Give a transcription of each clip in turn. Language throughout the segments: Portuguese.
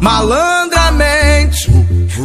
Malandramente,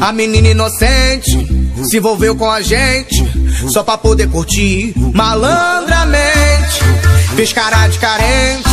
a menina inocente se envolveu com a gente só pra poder curtir. Malandramente, fez cara de carente,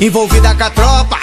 envolvida com a tropa,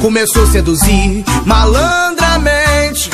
começou a seduzir. Malandramente,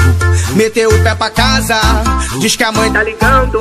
meteu o pé pra casa, diz que a mãe tá ligando,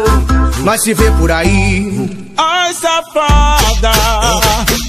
nós se vê por aí. Ai, safada,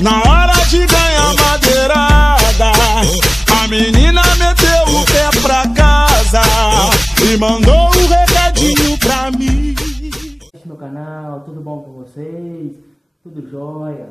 na hora de ganhar madeirada, a menina meteu o pé pra casa e mandou um recadinho pra mim. meu canal, tudo bom com vocês? Tudo jóia?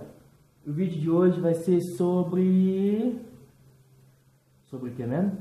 O vídeo de hoje vai ser sobre... Sobre o que mesmo?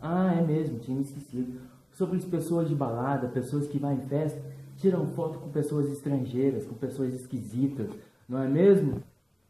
Ah, é mesmo, tinha me esquecido. Sobre as pessoas de balada, pessoas que vão em festa, tiram foto com pessoas estrangeiras, com pessoas esquisitas, não é mesmo?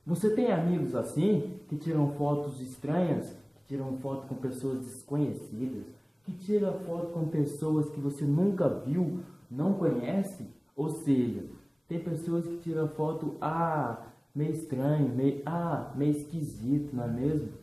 Você tem amigos assim, que tiram fotos estranhas, que tiram foto com pessoas desconhecidas, que tiram foto com pessoas que você nunca viu, não conhece? Ou seja, tem pessoas que tiram foto, ah, meio estranho, meio, ah, meio esquisito, não é mesmo?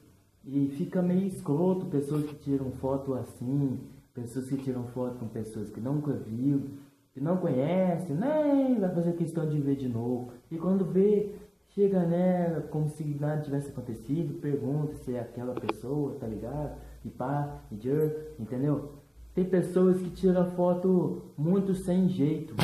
E fica meio escroto pessoas que tiram foto assim, pessoas que tiram foto com pessoas que nunca viu, que não conhece, nem vai fazer questão de ver de novo. E quando vê, chega nela como se nada tivesse acontecido, pergunta se é aquela pessoa, tá ligado? E pá, e jer, entendeu? Tem pessoas que tiram foto muito sem jeito.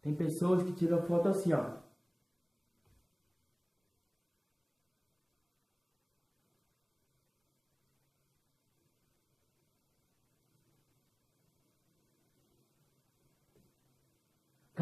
Tem pessoas que tiram foto assim, ó.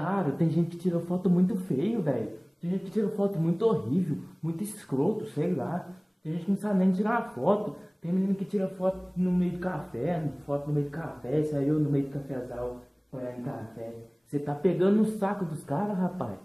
Cara, tem gente que tira foto muito feio, velho. Tem gente que tira foto muito horrível, muito escroto, sei lá. Tem gente que não sabe nem tirar foto. Tem menino que tira foto no meio do café, foto no meio do café, saiu no meio do cafezal olhando café. Você tá pegando no saco dos caras, rapaz.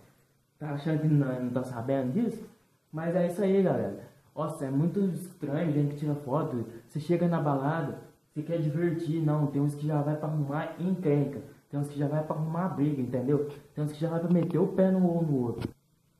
Tá achando que não, não tá sabendo disso? Mas é isso aí, galera. Nossa, é muito estranho gente que tira foto. Você chega na balada, você quer divertir, não. Tem uns que já vai pra arrumar encrenca. Tem uns que já vai pra arrumar briga, entendeu? Tem uns que já vai pra meter o pé no um no outro.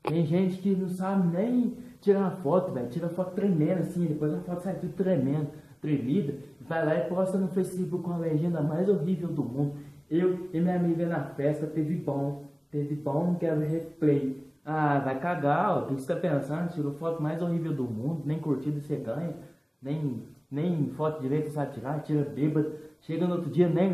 Tem gente que não sabe nem tirar foto, velho. Tira foto tremendo assim, depois a foto sai tudo tremendo, tremida. Vai lá e posta no Facebook com a legenda mais horrível do mundo. Eu e minha amiga na festa teve bom. Teve bom, quero replay. Ah, vai cagar, ó. O que você tá pensando? Tirou foto mais horrível do mundo, nem curtida você ganha, nem, nem foto direita sabe tirar, tira bêbado. Chega no outro dia, nem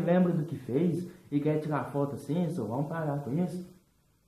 lembra do que fez e quer tirar foto assim, só vamos parar com isso.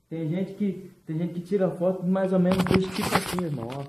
Tem gente que, tem gente que tira foto mais ou menos desse tipo assim, irmão, ó.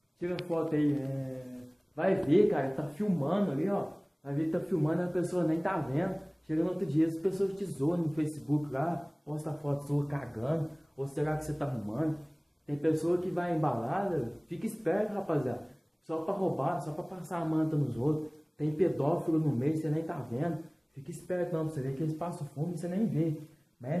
Tira foto aí, é... Vai ver, cara, tá filmando ali, ó. Vai ver que tá filmando a pessoa nem tá vendo. Chega no outro dia, as pessoas te zoam no Facebook lá, posta foto sua cagando, ou será que você tá arrumando? Tem pessoa que vai embalada, fica esperto, rapaziada. Só pra roubar, só pra passar a manta nos outros. Tem pedófilo no meio, você nem tá vendo. Fica esperto não, você vê que eles passam fome e você nem vê. Mas é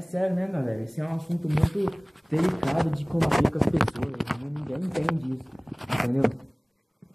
sério, né, galera? Esse é um assunto muito delicado de combater com as pessoas. Ninguém entende isso, entendeu?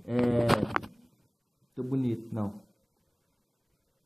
É... Tô bonito, não.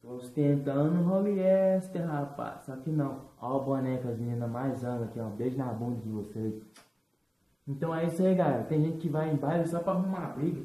Tô ostentando Romiester, rapaz. Só que não. Ó o que as meninas mais amam aqui, ó. Um beijo na bunda de vocês. Então é isso aí, galera. Tem gente que vai em baile só pra arrumar briga.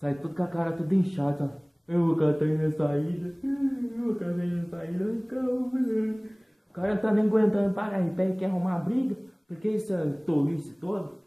Sai tudo com a cara tudo inchada. Eu vou cantar na saída. Eu vou cantar na saída. O cara não tá nem aguentando parar em pé e quer arrumar briga. Porque isso é tolice todo.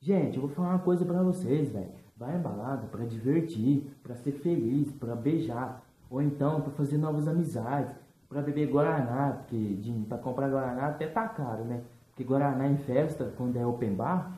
Gente, eu vou falar uma coisa pra vocês, velho. Vai embalado pra divertir, pra ser feliz, pra beijar. Ou então pra fazer novas amizades. Pra beber Guaraná, porque pra comprar Guaraná até tá caro, né? Porque Guaraná em festa, quando é open bar,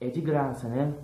é de graça, né?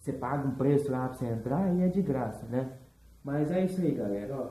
Você paga um preço lá pra você entrar e é de graça, né? Mas é isso aí, galera, ó.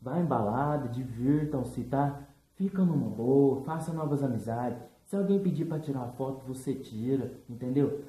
Vai embalado, divirtam-se, tá? Fica numa boa, faça novas amizades. Se alguém pedir para tirar foto, você tira, entendeu?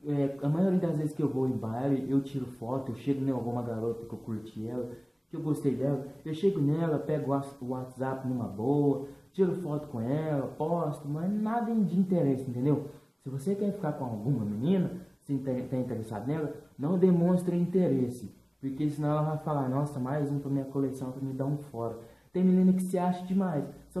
É, a maioria das vezes que eu vou em baile, eu tiro foto, eu chego em alguma garota que eu curti ela, que eu gostei dela, eu chego nela, pego o WhatsApp numa boa, tiro foto com ela, posto, mas nada de interesse, entendeu? Se você quer ficar com alguma menina, se está interessado nela, não demonstre interesse. Porque senão ela vai falar, nossa, mais um pra minha coleção pra me dar um fora. Tem menina que se acha demais, só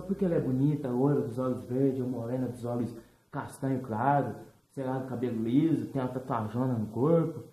porque ela é bonita, loira dos olhos verdes, ou morena dos olhos castanho claro, sei lá, cabelo liso, tem uma tatuajona no corpo.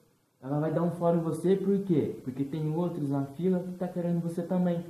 Ela vai dar um fora em você, por quê? Porque tem outros na fila que tá querendo você também.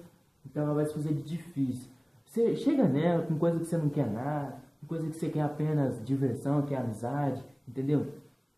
Então ela vai se fazer de difícil. Você chega nela com coisa que você não quer nada, com coisa que você quer apenas diversão, quer amizade, entendeu?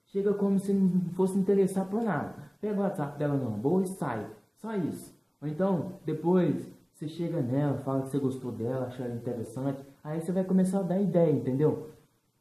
Chega como se não fosse interessar por nada. Pega o WhatsApp dela numa boa e sai. Só isso. Ou então, depois, você chega nela, fala que você gostou dela, achou ela interessante. Aí você vai começar a dar ideia, entendeu?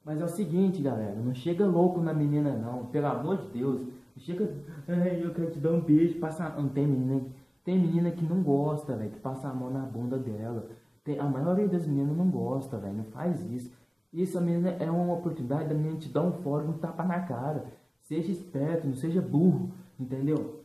Mas é o seguinte, galera. Não chega louco na menina, não. Pelo amor de Deus. Chega... Ai, eu quero te dar um beijo. Passa... Não tem menina... Tem menina que não gosta, velho. Que passa a mão na bunda dela. Tem... A maioria das meninas não gosta, velho. Não faz isso. Isso, a menina, é uma oportunidade da menina te dar um fora, um tapa na cara. Seja esperto, não seja burro, entendeu?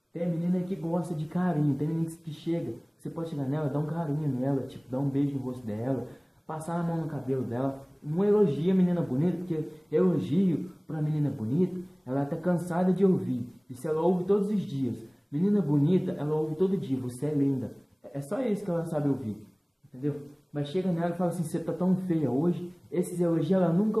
Tem menina que gosta de carinho, tem menina que chega, você pode chegar nela, dar um carinho nela, tipo, dar um beijo no rosto dela, passar a mão no cabelo dela. Não elogia a menina bonita, porque elogio pra menina bonita, ela tá cansada de ouvir. Isso ela ouve todos os dias. Menina bonita, ela ouve todo dia, você é linda. É só isso que ela sabe ouvir, entendeu? Mas chega nela e fala assim, você tá tão feia hoje, esses elogios ela nunca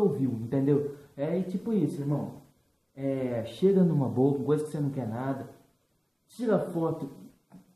ouviu, entendeu? É tipo isso, irmão. É, chega numa boa, coisa que você não quer nada. Tira foto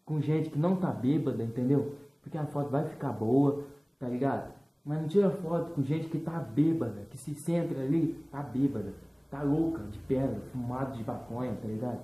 com gente que não tá bêbada, entendeu? Porque a foto vai ficar boa, tá ligado? Mas não tira foto com gente que tá bêbada, que se centra ali, tá bêbada, tá louca de pedra, fumado de baconha, tá ligado?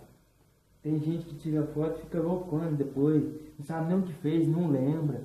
Tem gente que tira foto e fica loucando depois, não sabe nem o que fez, não lembra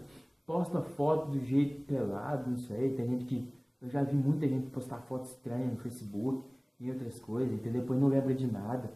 posta foto do jeito pelado, não sei. Tem gente que. Eu já vi muita gente postar foto estranha no Facebook e outras coisas, entendeu? Depois não lembra de nada.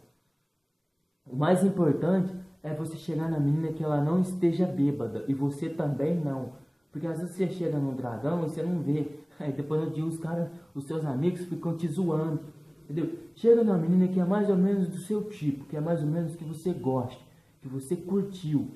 O mais importante é você chegar na menina que ela não esteja bêbada e você também não. Porque às vezes você chega no dragão e você não vê. Aí depois no dia os caras, os seus amigos ficam te zoando. Entendeu? Chega na menina que é mais ou menos do seu tipo, que é mais ou menos que você gosta, que você curtiu.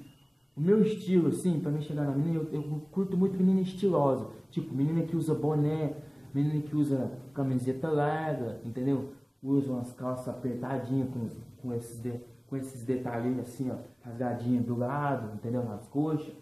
O meu estilo, assim, pra mim chegar na menina, eu, eu, curto muito menina estilosa. Tipo, menina que usa boné, menina que usa camiseta larga, entendeu? Usa umas calças apertadinhas com, com, esses, de, com esses detalhinhos assim, ó, rasgadinha do lado, entendeu? Nas coxas.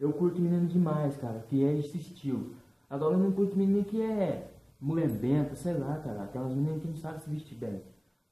Eu curto menina demais, cara, que é esse estilo. Agora eu não curto menina que é mulherbenta, sei lá, cara. Aquelas meninas que não sabem se vestir bem.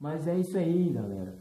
Mas é isso aí, galera.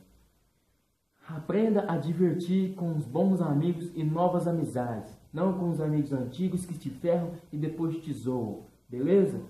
Aprenda a divertir com os bons amigos e novas amizades, não com os amigos antigos que te ferram e depois te zoam, beleza?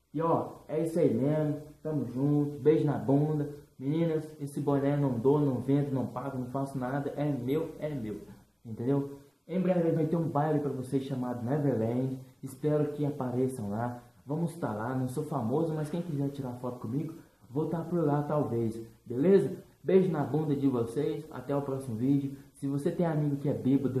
E ó, é isso aí mesmo, tamo junto, beijo na bunda. Meninas, esse boné não dou, não vendo, não pago, não faço nada, é meu, é meu, entendeu? Em breve vai ter um baile para vocês chamado Neverland, espero que apareçam lá. Vamos estar lá, não sou famoso, mas quem quiser tirar foto comigo, vou estar por lá talvez, beleza? Beijo na bunda de vocês. Até o próximo vídeo. Se você tem amigo que é bêbado,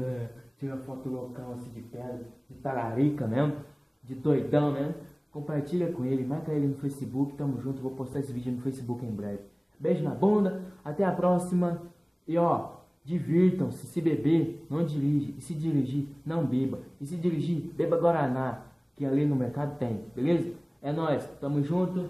é, tira foto local assim de pedra, de talarica mesmo, de doidão mesmo, compartilha com ele, marca ele no Facebook. Tamo junto. Vou postar esse vídeo no Facebook em breve. Beijo na bunda. Até a próxima. E ó, divirtam-se. Se beber, não dirige. E se dirigir, não beba. E se dirigir, beba Guaraná, que ali no mercado tem. Beleza? É nóis. Tamo junto.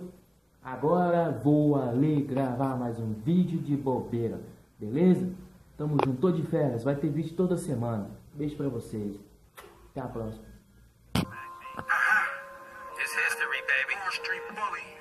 Agora vou ali gravar mais um vídeo de bobeira, beleza? Tamo junto, tô de férias, vai ter vídeo toda semana. Beijo pra vocês. Até a próxima. Top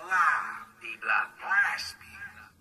alive. D-Block. Raspy.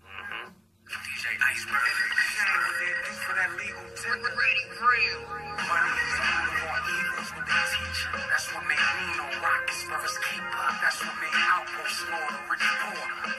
Mm-hmm. DJ Iceberg. What they do for that legal real. What they teach. That's what. That's what rich.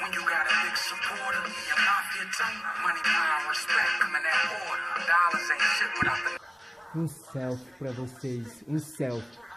When you got a big supporter. Money, power, respect that order. Dollars ain't shit without the... Um selfie pra vocês, um selfie.